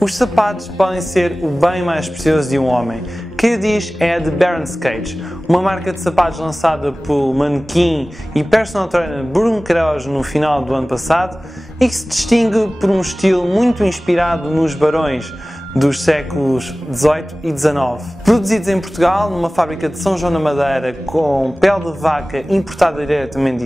Os sapatos podem ser o bem mais precioso de um homem. Quem diz é a de Baron's Cage, uma marca de sapatos lançada pelo manequim e personal trainer Bruno Queiroz no final do ano passado e que se distingue por um estilo muito inspirado nos barões dos séculos XVIII e XIX. Produzidos em Portugal, numa fábrica de São João da Madeira com pele de vaca importada diretamente de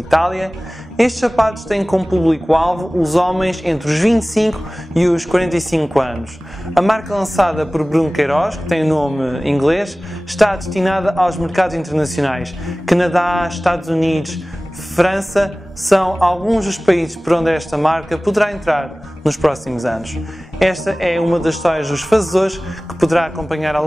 Itália, estes sapatos têm como público-alvo os homens entre os 25 e os 45 anos. A marca lançada por Bruno Queiroz, que tem o nome inglês, está destinada aos mercados internacionais. Canadá, Estados Unidos, França são alguns dos países por onde esta marca poderá entrar nos próximos anos. Esta é uma das histórias dos fazedores que poderá acompanhar ao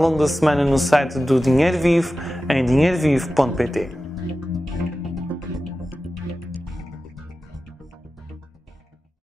longo da semana no site do Dinheiro Vivo em dinheirovivo.pt.